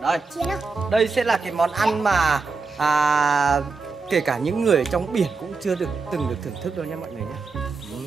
đây. Không? đây sẽ là cái món ăn mà à, kể cả những người trong biển cũng chưa được từng được thưởng thức đâu nha mọi người nhé ừ.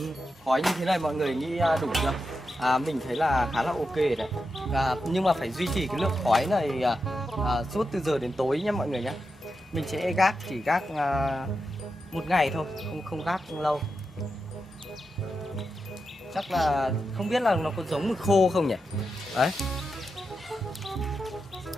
khói như thế này mọi người nghĩ à, đủ chưa? À, mình thấy là khá là ok đấy. À, nhưng mà phải duy trì cái lượng khói này à, à, suốt từ giờ đến tối nha mọi người nhé mình sẽ gác chỉ gác à, một ngày thôi không không gác lâu. Chắc là không biết là nó có giống mực khô không nhỉ? Đấy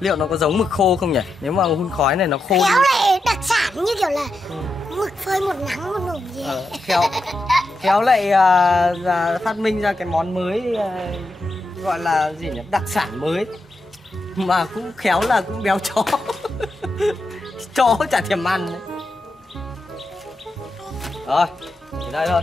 liệu nó có giống mực khô không nhỉ? Nếu mà hun khói này nó khô Khéo đi. lại đặc sản như kiểu là Ừ. mực phơi một nắng một nổ gì. Ờ, khéo. Khéo lại à, à, phát minh ra cái món mới à, gọi là gì nhỉ? Đặc sản mới. Mà cũng khéo là cũng béo chó. Chó chả thèm ăn đấy. rồi thì đây thôi.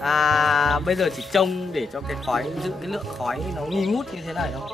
À bây giờ chỉ trông để cho cái khói giữ cái lượng khói nó nghi ngút như thế này thôi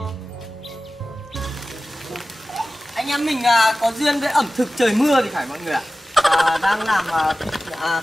anh em mình à, có duyên với ẩm thực trời mưa thì phải mọi người ạ. À, đang làm à, à,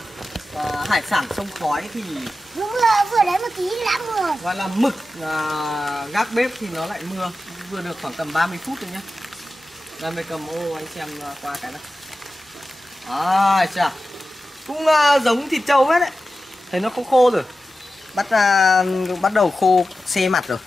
à, hải sản sông khói thì Đúng là vừa đấy một tí đã mưa gọi là mực à, gác bếp thì nó lại mưa. Vừa được khoảng tầm 30 phút rồi nhá. Đây mày cầm ô anh xem à, qua cái này à chà. Cũng à, giống thịt trâu hết đấy. Thấy nó khô khô rồi. Bắt à, bắt đầu khô xe mặt rồi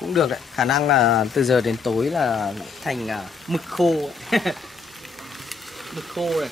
cũng được đấy. Khả năng là từ giờ đến tối là thành à, mực khô mực khô này.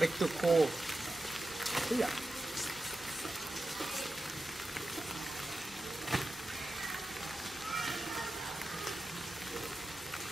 Bạch tuộc khô. Úi giời.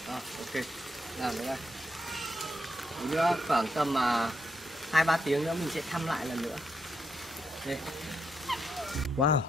À, ok. Làm được đây nữa khoảng tầm à, hai ba tiếng nữa mình sẽ thăm lại lần nữa. Đây. Wow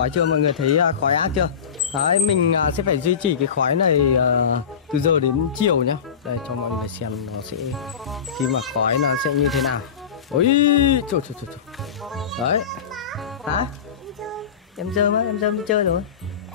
khói chưa? Mọi người thấy à, khói ác chưa? Đấy, mình à, sẽ phải duy trì cái khói này à, từ giờ đến chiều nhá. Đây, cho mọi người xem nó sẽ, khi mà khói nó sẽ như thế nào. Ôi, trời trời trời trời. Đấy. Hả? Em dơ mất, em dơ đi chơi rồi.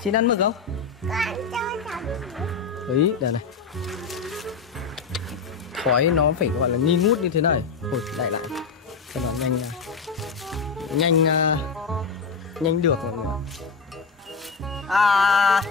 Xin ăn mực không? Con đấy đây này. Khói nó phải gọi là nghi ngút như thế này. Ôi lại lại cho nó nhanh nhanh nhanh được mọi người à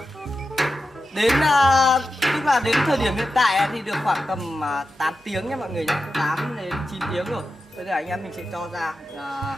đến à, tức là đến thời điểm hiện tại thì được khoảng tầm à, 8 tiếng nhé mọi người nhé 8 đến 9 tiếng rồi. Bây giờ anh em mình sẽ cho ra à,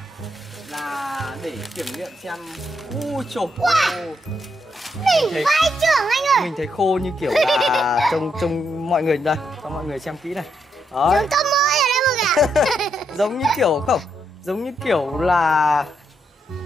là để kiểm nghiệm xem. Ui trời ơi. Mình thấy- Vai trưởng anh ơi. mình thấy khô như kiểu là trông trông mọi người đây cho mọi người xem kỹ này. Đấy. Ở đây mọi người giống như kiểu không? Giống như kiểu là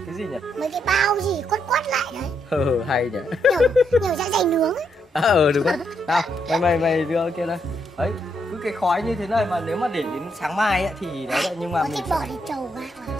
cái gì nhỉ? Mấy cái bao gì quất quất lại đấy. Ờ hay nhỉ. Nhiều, nhiều dạ dày nướng ấy. À, ờ đúng không? Nào mày mày mày đưa kia đây. Đấy cứ cái khói như thế này mà nếu mà để đến sáng mai ấy, thì đấy lại nhưng mà Có mình bò thịt trâu gác vào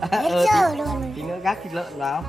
ờ, Hết giờ tí, luôn. tí nữa gác thịt lợn vào.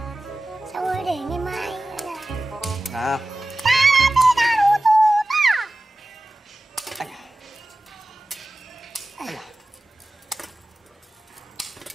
Xong rồi để ngày mai à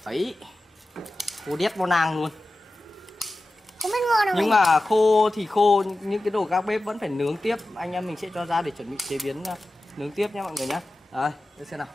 ấy khô đét vô nàng luôn. Không biết ngon không nhưng mà khô thì khô những cái đồ gác bếp vẫn phải nướng tiếp. Anh em mình sẽ cho ra để chuẩn bị chế biến uh, nướng tiếp nhé mọi người nhé. Đấy để xem nào.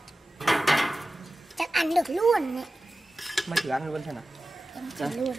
Chắc ăn được luôn đấy mày thử ăn luôn xem nào. Em Đấy. luôn.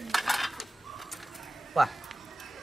Wow.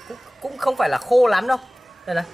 cũng, cũng không phải là khô lắm đâu. Đây này.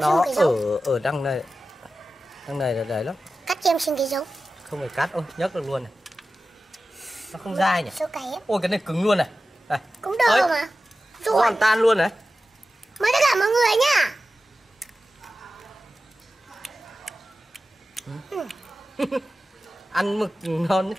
Nó ở dấu. ở đằng này. Đằng này là đấy lắm. Cắt cho em xin cái dấu. Không phải cắt ôi nhấc được luôn này nó không dai nhỉ? Cái em ôi cái này cứng luôn này. Đây. Cũng được Đấy. mà. Rồi hoàn tan luôn này. Mời tất cả mọi người nhá. Ăn mực ngon nhất.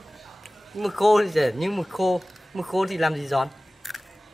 mực khô thì rẻ nhưng mực khô. Mực khô thì làm gì giòn?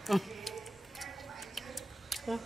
Ừ. Ừ.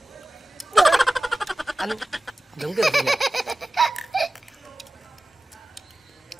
ăn giống kiểu gì nhỉ?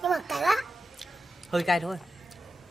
Nhưng mà cái quá. Hơi cay thôi.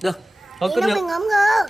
Được thôi cứ nướng mình ngấm ngơ.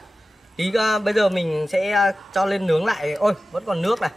Tí uh, bây giờ mình sẽ uh, cho lên nướng lại. Ôi vẫn còn nước này.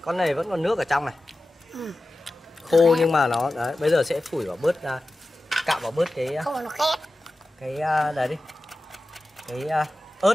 Con này vẫn còn nước ở trong này. Ừ. khô nhưng mà nó đấy bây giờ sẽ phủi vào bớt uh, cạo vào bớt cái uh, Không nó khét. cái uh, đấy đi. Cái uh, ớt.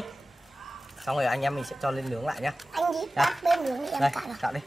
Xong rồi anh em mình sẽ cho lên nướng lại nhá. Anh đi bắt bên nướng em đây cạo đi.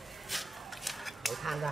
Lấy than ra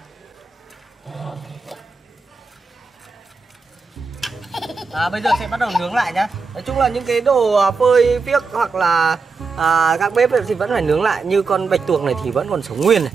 à, bây giờ sẽ bắt đầu nướng lại nhá. Nói chung là những cái đồ à, phơi phiếc hoặc là à, các bếp thì vẫn phải nướng lại. Như con bạch tuộc này thì vẫn còn sống nguyên này.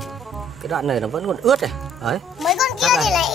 Cái đoạn này nó vẫn còn ướt này. Đấy. Mấy con kia thì lại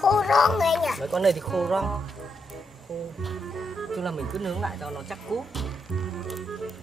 khô rong rồi anh ạ. Mấy con này thì khô rong. Khô. Tức là mình cứ nướng lại cho nó chắc cú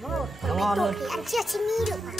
Ồ, Nó ngon hơn. thì ăn chia chimi được mà.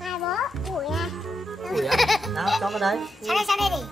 Hai bố, ủi nha. Ủi á nào cho vào đấy Sang đây, sang đây đi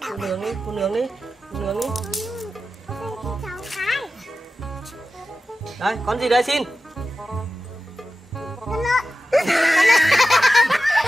Đảo. cô nướng đi cô nướng đi cô nướng đi đấy con gì đấy xin. Con lợn.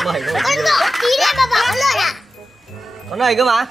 Bảy rồi Con nhỏ tí đấy mà bảo con lợn à? Con này cơ mà.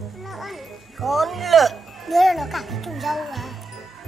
Con lợn. Con lợn. Đưa nó cả cái trùng dâu rồi.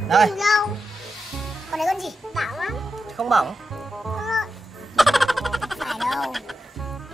Đây. Trùng dâu Còn đấy con gì? Bảo lắm không bỏng Con lợn. Phải đâu.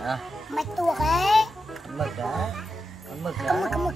À. Mạch tuộc ấy. Con mực đấy con mực Con mực, đấy con mực.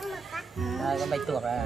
Con mực á đây con bạch tuộc à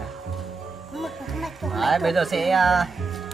Đấy bây giờ sẽ à,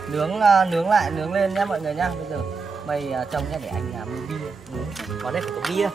nướng à, nướng lại nướng lên nhá mọi người nhá. Bây giờ mày à, trông nhá để anh làm mua bia ừ. có đây phải có bia.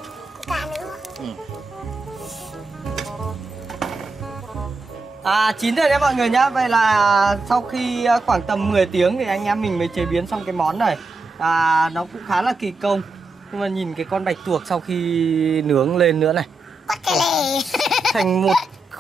Cả nữa Ừ. À chín rồi đấy mọi người nhá. Vậy là sau khi khoảng tầm 10 tiếng thì anh em mình mới chế biến xong cái món này. À, Nó cũng khá là kỳ công. Nhưng mà nhìn cái con bạch tuộc sau khi nướng lên nữa này. Thành một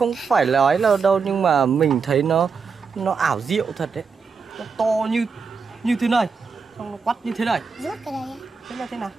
không phải nói là đâu nhưng mà mình thấy nó nó ảo diệu thật đấy. Nó to như như thế này Xong nó quắt như thế này. Rút cái đấy. Thế là thế nào?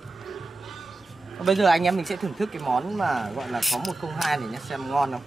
Bây giờ anh em mình sẽ thưởng thức cái món mà gọi là có 102 này nhé xem ngon không.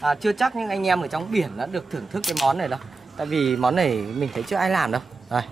À, Chưa chắc những anh em ở trong biển đã được thưởng thức cái món này đâu. Tại vì món này mình thấy chưa ai làm đâu. Đây.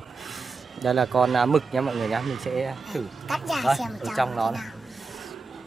Đây là con à, mực nha mọi người nhá Mình sẽ thử. Cắt ra Đây, xem ở trong nó này.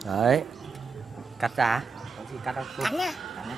Đấy. Cắt giá Có gì cắt đâu Cắn nha. Cắt nhá.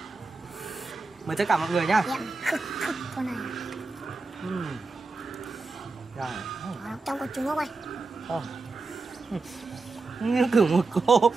Mời tất cả mọi người nhá. Khực con này. Ừm. Rồi. Ở Trong có trứng không anh? Ờ. Như kiểu một cô.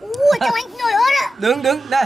Ui, trong anh nổi ớt ạ. Đứng đứng đây.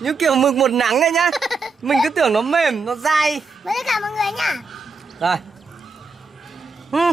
Như kiểu mực một nắng này nhá. Mình cứ tưởng nó mềm nó dai. Với tất cả mọi người nhá. Rồi.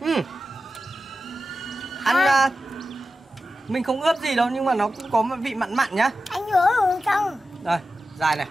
Ừ. ừ. ăn à, mình không ướp gì đâu nhưng mà nó cũng có một vị mặn mặn nhá. Anh nhớ ở trong. Đây dài này.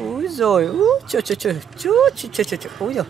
Úi rồi úi trời trời trời trời trời trời trời úi rồi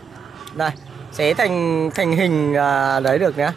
đây xé thành thành hình à, đấy được nhá.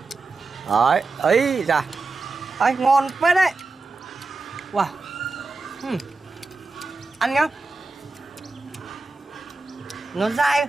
Đấy ấy ra ấy ngon phết đấy. Wow. Ừm. ăn nhá. Nó dai.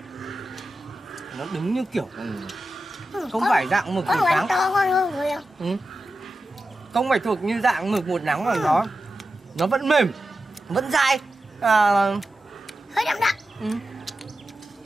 Nó đứng như kiểu ừ, Ừ, không phải dạng mực ăn nắng to hơn rồi không? ừ. Không phải thuộc như dạng mực một nắng mà nó nó vẫn mềm. Vẫn dai. À, Hơi đậm đậm. Ừ.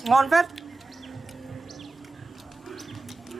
Ngon phết.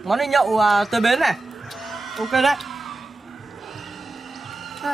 Món này nhậu à, tới bến này. Ok đấy. Ừ.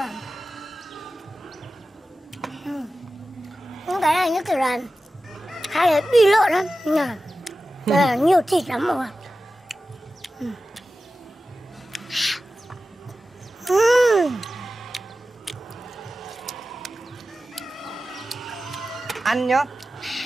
Ừ. Nhưng cái này như kiểu là hai cái bi lợn lắm. Nhờ. Là nhiều thịt lắm rồi Ăn nhá.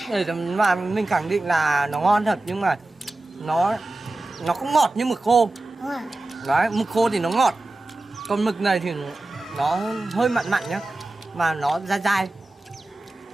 Để mà mình khẳng định là nó ngon thật nhưng mà nó nó không ngọt như mực khô. Đấy mực khô thì nó ngọt. Còn mực này thì nó hơi mặn mặn nhá mà nó dai dai.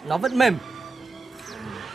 Nó vẫn mềm.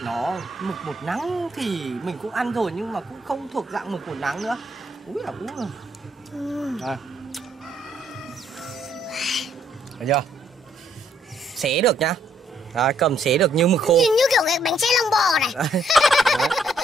Nó mực một nắng thì mình cũng ăn rồi nhưng mà cũng không thuộc dạng mực một nắng nữa. Úi là úi rồi Ừ. Thấy chưa? Xé được nhá. Đấy, cầm xé được như mực khô. Nhìn như kiểu cái bánh xe lông bò này Đấy.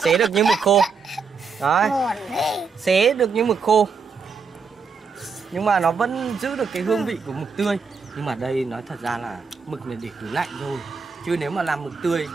Xé được như mực khô. Đấy, xé được như mực khô. Nhưng mà nó vẫn giữ được cái hương vị của mực tươi. Nhưng mà đây nói thật ra là mực này để tủ lạnh rồi. Chứ nếu mà làm mực tươi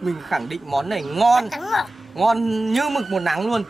mình khẳng định món này ngon, ngon như mực một nắng luôn.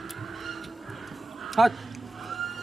Thôi,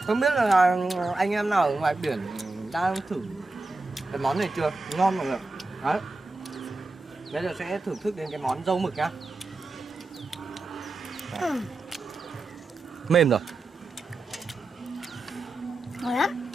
không biết là anh em nào ở ngoài biển đang thử cái món này chưa? Ngon mọi người. Đấy. Bây giờ sẽ thưởng thức đến cái món dâu mực nhá. ừ. Mềm rồi. Ngon lắm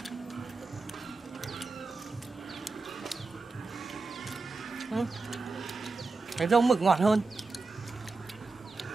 Cái dâu mực ngọt hơn.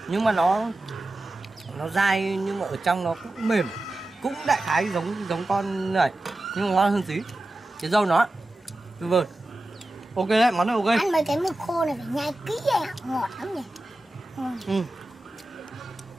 Nhưng mà nó nó dai nhưng mà ở trong nó cũng mềm. Cũng đại khái giống giống con này nhưng mà ngon hơn tí. Cái dâu nó tuyệt vời. Ok đấy, món này ok. Ăn mấy cái mực khô này phải nhai kỹ ạ Ngọt lắm nhỉ ừ. Ừ.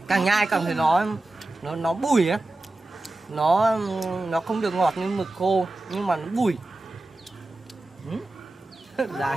càng nhai càng thấy nó nó nó bùi á nó nó không được ngọt như mực khô nhưng mà nó bùi ừ. dài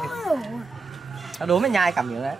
nó đối với nhai cảm giác đấy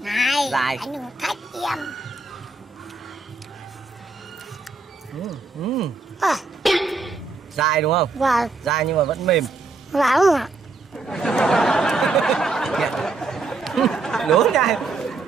này Dài. anh đừng thách em ừ. Ừ. à, dài đúng không và dài nhưng mà vẫn mềm và không ạ đúng nhai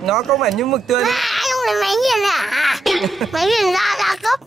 nó không phải như mực tươi à, không nghiền này à máy nghiền ra đa cấp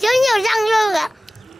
chứ nhiều răng như cả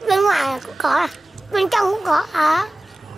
bên ngoài cũng có à? Bên trong cũng có à?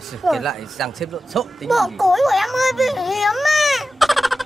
Sự cái lại răng xếp lộn xộn tính bộ cối của em hơi bị hiếm á.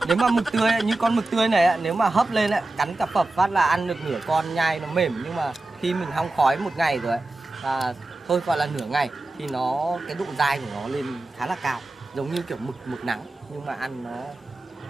Nếu mà mực tươi ấy, như con mực tươi này ấy, nếu mà hấp lên ấy, cắn cả phập phát là ăn được nửa con nhai nó mềm. Nhưng mà khi mình hong khói một ngày rồi ấy, và thôi gọi là nửa ngày thì nó cái độ dai của nó lên khá là cao giống như kiểu mực mực nắng nhưng mà ăn nó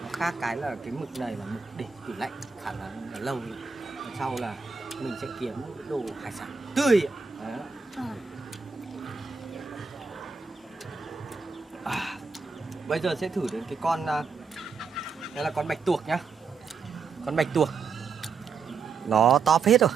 nó khác cái là cái mực này là mực để tủ lạnh khả năng là lâu rồi. Sau là mình sẽ kiếm đồ hải sản tươi ấy. Đấy. Ừ. À, bây giờ sẽ thử đến cái con à, đây là con bạch tuộc nhá con bạch tuộc nó to phết rồi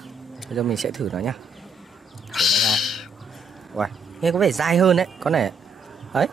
bây giờ mình sẽ thử nó nhá Uầy, nghe có vẻ dai hơn đấy con này. Đấy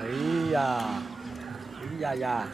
ấy da. Ấy da da.